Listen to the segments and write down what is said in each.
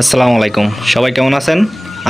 আসসালামু আলাইকুম। সবাই কেমন আছেন?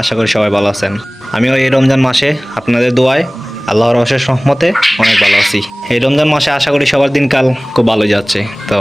আশা করি সবাই ভালো আছেন। আমিও এই রমজান মাসে আপনাদের দোয়ায় আল্লাহর অশেষ রহমতে অনেক ভালো আছি। এই রমজান মাসে আশা করি সবার দিনকাল খুব ভালো যাচ্ছে। তো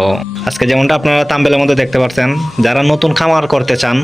আজকে যেমনটা আপনারা তাম্বেলের মধ্যে দেখতে পাচ্ছেন যারা নতুন খামার করতে চান,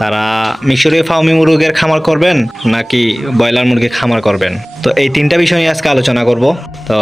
তারা মিশরীয় ফার্মি মুরগের খামার করবেন নাকি ব্রয়লার মুরগির খামার করবেন? তো এই তিনটা বিষয় নিয়ে আজকে আলোচনা করব। তো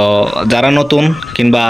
যারা নতুন কিংবা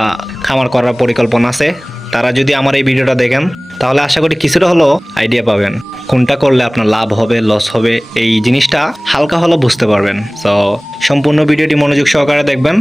খামার করার পরিকল্পনা আছে তারা যদি আমার এই ভিডিওটা দেখেন, তাহলে আশা করি কিছুটা হলো আইডিয়া পাবেন। কোনটা করলে আপনার লাভ হবে লস হবে, এই জিনিসটা হালকা হলো বুঝতে পারবেন। তো সম্পূর্ণ ভিডিওটি মনোযোগ সহকারে দেখবেন।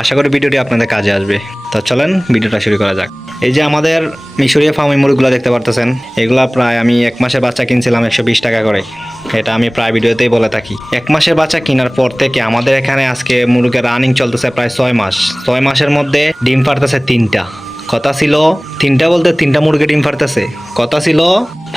আশা করি ভিডিওটি আপনাদের কাজে আসবে। তো চলেন, ভিডিওটা শুরু করা যাক। এই যে আমাদের মিশরীয় ফার্মি মুরগিগুলো দেখতে পারতেছেন, এগুলা প্রায় আমি এক মাসের বাচ্চা কিনছিলাম একশো বিশ টাকা করে। এটা আমি প্রায় ভিডিওতেই বলে থাকি। এক মাসের বাচ্চা কেনার পর থেকে আমাদের এখানে আজকে মুরগের রানিং চলতেছে প্রায় ছয় মাস। ছয় মাসের মধ্যে ডিম পারতেছে তিনটা। কথা ছিল, তিনটা বলতে তিনটা মুরগি ডিম ফারতেছে কথা ছিল,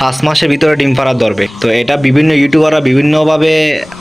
পাঁচ মাসের ভিতরে ডিম ফারার ধরবে। তো এটা বিভিন্ন ইউটিউবাররা বিভিন্নভাবে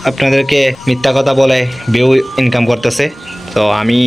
আপনাদেরকে মিথ্যা কথা বলে ভিউ ইনকাম করতেছে। তো আমি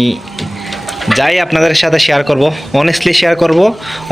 যাই আপনাদের সাথে শেয়ার করব অনেস্টলি শেয়ার করব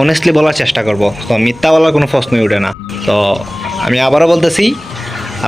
অনেস্টলি বলার চেষ্টা করব। তো মিথ্যা বলার কোনো প্রশ্নই ওঠে না। তো আমি আবারও বলতেছি,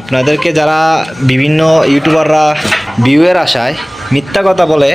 আপনাদেরকে যারা বিভিন্ন ইউটিউবাররা ভিউয়ের আশায় মিথ্যা কথা বলে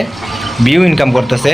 ভিউ ইনকাম করতেছে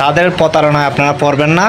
তাদের প্রতারণায় আপনারা পড়বেন না।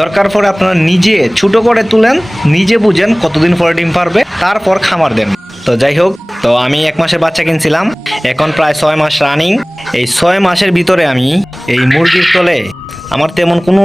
দরকার পড়ে আপনারা নিজে ছোটো করে তুলেন, নিজে বুঝেন কতদিন পরে ডিম পারবে, তারপর খামার দেন। তো যাই হোক, তো আমি এক মাসের বাচ্চা কিনছিলাম। এখন প্রায় ছয় মাস রানিং। এই ছয় মাসের ভিতরে আমি এই মুরগির তলে আমার তেমন কোনো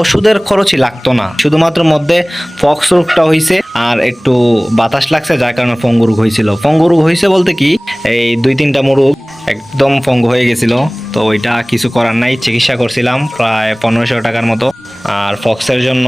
ওষুধের খরচই লাগতো না। শুধুমাত্র মধ্যে ফক্স রোগটা হয়েছে আর একটু বাতাস লাগছে, যার কারণে পঙ্গু রোগ হয়েছিল পঙ্গু রোগ হয়েছে বলতে কি, এই দুই তিনটা মুরগ একদম পঙ্গু হয়ে গেছিল। তো ওইটা কিছু করার নাই, চিকিৎসা করছিলাম প্রায় পনেরোশো টাকার মতো। আর ফক্সের জন্য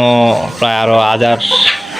প্রায় আরও হাজার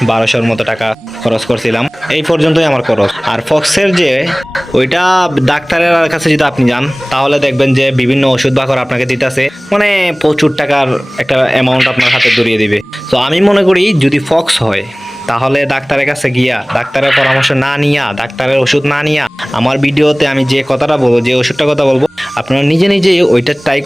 বারোশোর মতো টাকা খরচ করছিলাম। এই পর্যন্তই আমার খরচ। আর ফক্সের যে, ওইটা ডাক্তারের কাছে যদি আপনি যান, তাহলে দেখবেন যে বিভিন্ন ওষুধ বাকর আপনাকে দিতেছে। মানে প্রচুর টাকার একটা অ্যামাউন্ট আপনার হাতে ধরিয়ে দিবে। তো আমি মনে করি যদি ফক্স হয় তাহলে ডাক্তারের কাছে গিয়া, ডাক্তারের পরামর্শ না নিয়া, ডাক্তারের ওষুধ না নিয়া, আমার ভিডিওতে আমি যে কথাটা বলব, যে ওষুধটার কথা বলব, আপনারা নিজে নিজেই ওইটা ট্রাই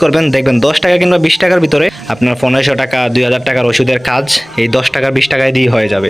করবেন। দেখবেন দশ টাকা কিংবা বিশ টাকার ভিতরে আপনার পনেরোশো টাকা, দুই হাজার টাকার ওষুধের কাজ এই দশ টাকা বিশ টাকায় দিয়ে হয়ে যাবে।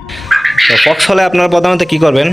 তো ফক্স হলে আপনারা প্রধানত কী করবেন?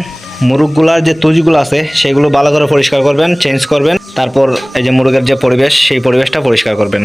মুরগগুলার যে তুজিগুলো আছে, সেগুলো ভালো করে পরিষ্কার করবেন চেঞ্জ করবেন, তারপর এই যে মুরগের যে পরিবেশ, সেই পরিবেশটা পরিষ্কার করবেন।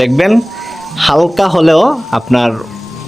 দেখবেন হালকা হলেও আপনার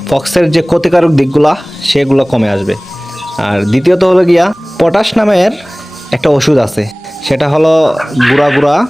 ফক্সের যে ক্ষতিকারক দিকগুলা, সেগুলো কমে আসবে। আর দ্বিতীয়ত হলো গিয়া, পটাশ নামের একটা ওষুধ আছে। সেটা হলো গুঁড়া গুঁড়া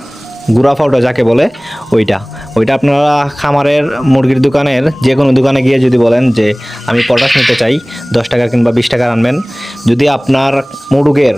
গুঁড়া পাউডার যাকে বলে, ওইটা। ওইটা আপনারা খামারের, মুরগির দোকানের যে কোনো দোকানে গিয়ে যদি বলেন যে, আমি পটাশ নিতে চাই, দশ টাকা কিংবা বিশ টাকা আনবেন। যদি আপনার মুরগের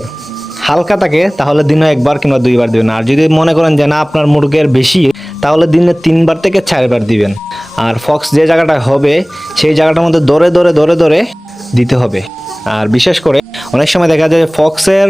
হালকা থাকে, তাহলে দিনে একবার কিংবা দুইবার দিবেন। আর যদি মনে করেন যে, না, আপনার মুরগের বেশি তাহলে দিনে তিনবার থেকে চারবার দিবেন। আর ফক্স যে জায়গাটা হবে, সেই জায়গাটার মধ্যে দরে দরে দরে দরে দিতে হবে। আর বিশেষ করে অনেক সময় দেখা যায় ফক্সের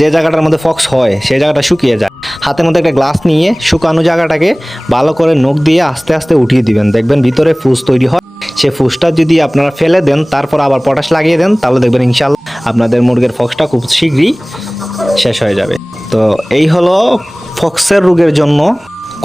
যে জায়গাটার মধ্যে ফক্স হয়, সেই জায়গাটা শুকিয়ে যায়। হাতের মধ্যে একটা গ্লাস নিয়ে শুকানো জায়গাটাকে ভালো করে নখ দিয়ে আস্তে আস্তে উঠিয়ে দিবেন। দেখবেন ভিতরে ফুস তৈরি হয়। সে ফুসটা যদি আপনারা ফেলে দেন, তারপর আবার পটাশ লাগিয়ে দেন, তাহলে দেখবেন ইনশাল্লাহ আপনাদের মুরগের ফক্সটা খুব শীঘ্রই শেষ হয়ে যাবে। তো এই হলো ফক্সের রোগের জন্য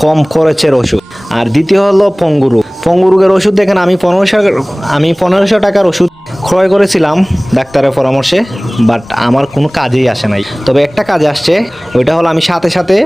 কম খরচের ওষুধ। আর দ্বিতীয় হলো পঙ্গু রোগ। পঙ্গু রোগের ওষুধ দেখেন, আমি পনেরোশো আমি পনেরোশো টাকার ওষুধ ক্রয় করেছিলাম ডাক্তারের পরামর্শে বাট আমার কোনো কাজেই আসে নাই। তবে একটা কাজ আসছে, ওইটা হলো আমি সাথে সাথে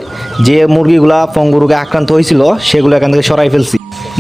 যে মুরগিগুলা পঙ্গু রোগে আক্রান্ত হয়েছিল, সেগুলো এখান থেকে সরাই ফেলছি।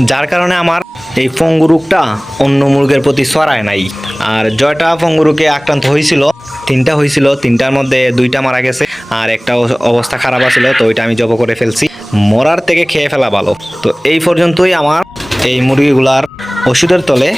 যার কারণে আমার এই পঙ্গু রোগটা অন্য মুরগের প্রতি সরায় নাই। আর জয়টা পঙ্গু রোগে আক্রান্ত হয়েছিল, তিনটা হয়েছিল, তিনটার মধ্যে দুইটা মারা গেছে, আর একটা অবস্থা খারাপ আছিল, তো ওইটা আমি জব করে ফেলছি। মরার থেকে খেয়ে ফেলা ভালো। তো এই পর্যন্তই আমার এই মুরগিগুলার ওষুধের তলে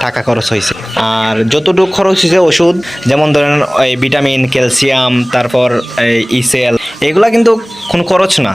টাকা খরচ হয়েছে। আর যতটুকু খরচ হয়েছে ওষুধ, যেমন ধরেন এই ভিটামিন, ক্যালসিয়াম, তারপর এই ইসেল এগুলা কিন্তু কোনো খরচ না।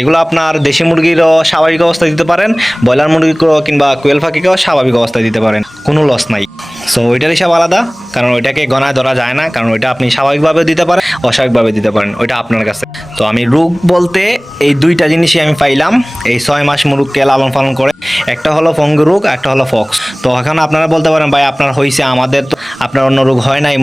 এগুলো আপনার দেশি মুরগিরও স্বাভাবিক অবস্থায় দিতে পারেন, ব্রয়লার মুরগিকেও কিংবা কোয়েল পাখিকেও স্বাভাবিক অবস্থায় দিতে পারেন। কোনো লস নাই। সো ওইটার হিসাব আলাদা, কারণ ওইটাকে গণায় ধরা যায় না, কারণ ওইটা আপনি স্বাভাবিকভাবে দিতে পারেন অস্বাভাবিকভাবে দিতে পারেন, ওইটা আপনার কাছে। তো আমি রোগ বলতে এই দুইটা জিনিসই আমি পাইলাম, এই ছয় মাস মুরগকে লালন পালন করে। একটা হলো পঙ্গু রোগ, একটা হলো ফক্স। তো এখন আপনারা বলতে পারেন, ভাই, আপনার হয়েছে আমাদের তো, আপনার অন্য রোগ হয় না এই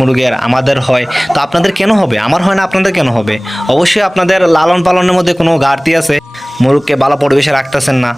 মুরগের আমাদের হয়। তো আপনাদের কেন হবে? আমার হয় না, আপনাদের কেন হবে? অবশ্যই আপনাদের লালন পালনের মধ্যে কোনো ঘাটতি আছে। মুরগকে ভালো পরিবেশে রাখতেছেন না।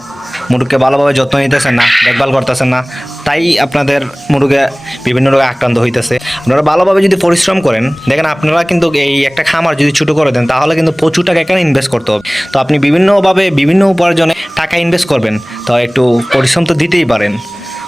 মুরগকে ভালোভাবে যত্ন নিতেছেন না, দেখভাল করতেছেন না, তাই আপনাদের মুরগে বিভিন্ন রোগে আক্রান্ত হইতেছে। আপনারা ভালোভাবে যদি পরিশ্রম করেন, দেখেন আপনারা কিন্তু এই একটা খামার যদি ছোটো করে দেন, তাহলে কিন্তু প্রচুর টাকা এখানে ইনভেস্ট করতে হবে। তো আপনি বিভিন্নভাবে, বিভিন্ন উপার্জনে টাকা ইনভেস্ট করবেন, তো একটু পরিশ্রম তো দিতেই পারেন।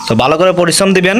তো ভালো করে পরিশ্রম দিবেন,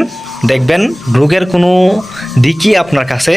দেখবেন রোগের কোনো দিকই আপনার কাছে,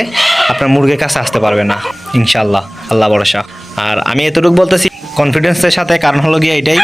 আপনার মুরগের কাছে আসতে পারবে না ইনশাল্লাহ আল্লাহ ভরসা। আর আমি এতটুকু বলতেছি কনফিডেন্সের সাথে কারণ হলো গিয়ে এটাই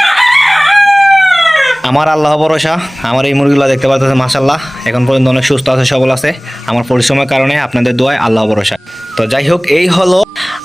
আমার আল্লাহ ভরসা, আমার এই মুরগিগুলো দেখতে পাচ্ছেন মাসাল্লাহ এখন পর্যন্ত অনেক সুস্থ আছে, সবল আছে। আমার পরিশ্রমের কারণে আপনাদের দোয়ায় আল্লাহ ভরসা। তো যাই হোক, এই হলো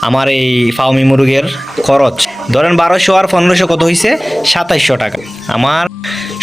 আমার এই ফাউমি মুরগের খরচ। ধরেন বারোশো আর পনেরোশো কত হয়েছে সাতাইশশো টাকা। আমার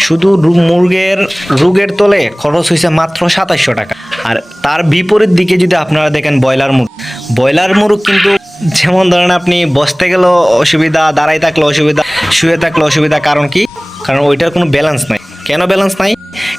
শুধু মুরগের রোগের তোলে খরচ হয়েছে মাত্র সাতাইশশো টাকা। আর তার বিপরীত দিকে যদি আপনারা দেখেন ব্রয়লার মুরগ ব্রয়লার মুরগ কিন্তু যেমন ধরেন আপনি বসতে গেলেও অসুবিধা দাঁড়াই থাকলে অসুবিধা, শুয়ে থাকলে অসুবিধা, কারণ কি? কারণ ওইটার কোনো ব্যালেন্স নাই। কেন ব্যালেন্স নাই?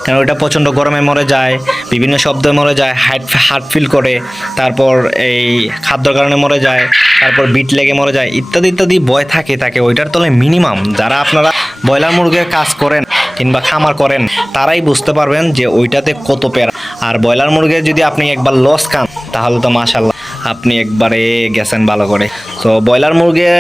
কারণ ওইটা প্রচণ্ড গরমে মরে যায়, বিভিন্ন শব্দে মরে যায় হার্ট হার্ট ফিল করে, তারপর এই খাদ্যর কারণে মরে যায়, তারপর বিট লেগে মরে যায়, ইত্যাদি ইত্যাদি ভয় থাকে থাকে ওইটার তলে মিনিমাম যারা আপনারা ব্রয়লার মুরগের কাজ করেন কিংবা খামার করেন, তারাই বুঝতে পারবেন যে ওইটাতে কত প্যারা। আর ব্রয়লার মুরগের যদি আপনি একবার লস খান, তাহলে তো মাশাল্লাহ আপনি একবারে গেছেন ভালো করে। তো ব্রয়লার মুরগে,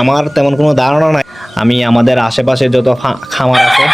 আমার তেমন কোনো ধারণা নাই। আমি আমাদের আশেপাশে যত খামার আছে,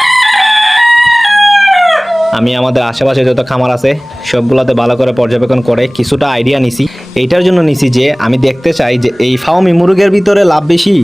আমি আমাদের আশেপাশে যত খামার আছে, সবগুলোতে ভালো করে পর্যবেক্ষণ করে কিছুটা আইডিয়া নিছি। এইটার জন্য নিছি যে, আমি দেখতে চাই যে, এই ফার্মি মুরগের ভিতরে লাভ বেশি,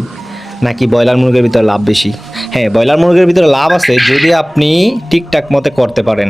নাকি ব্রয়লার মুরগের ভিতরে লাভ বেশি? হ্যাঁ ব্রয়লার মুরগের ভিতরে লাভ আছে যদি আপনি ঠিকঠাক মতে করতে পারেন।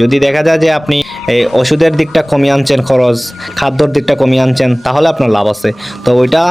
যদি দেখা যায় যে আপনি এই ওষুধের দিকটা কমিয়ে আনছেন, খরচ, খাদ্যর দিকটা কমিয়ে আনছেন, তাহলে আপনার লাভ আছে। তো ওইটা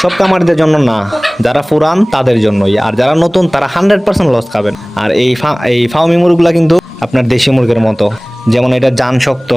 সব কামারিদের জন্য না, যারা পুরান তাদের জন্যই। আর যারা নতুন, তারা হান্ড্রেড পার্সেন্ট লস খাবেন। আর এই এই ফার্মি মুরগুলা কিন্তু আপনার দেশি মুরগির মতো। যেমন এটা যান শক্ত,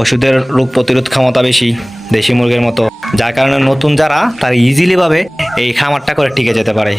ওষুধের রোগ প্রতিরোধ ক্ষমতা বেশি দেশি মুরগির মতো। যার কারণে নতুন যারা, তারা ইজিলি ভাবে এই খামারটা করে টিকে যেতে পারে।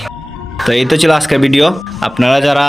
তো এই তো ছিল আজকের ভিডিও আপনারা যারা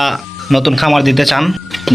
নতুন খামার দিতে চান,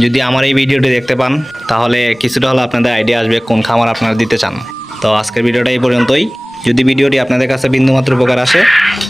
যদি আমার এই ভিডিওটি দেখতে পান, তাহলে কিছুটা হলে আপনাদের আইডিয়া আসবে কোন খামার আপনারা দিতে চান। তো আজকের ভিডিওটা এই পর্যন্তই। যদি ভিডিওটি আপনাদের কাছে বিন্দুমাত্র উপকার আসে,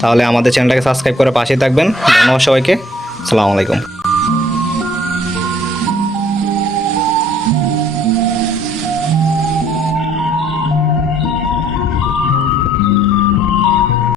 তাহলে আমাদের চ্যানেলটাকে সাবস্ক্রাইব করে পাশে থাকবেন। ধন্যবাদ সবাইকে। আসসালামু আলাইকুম।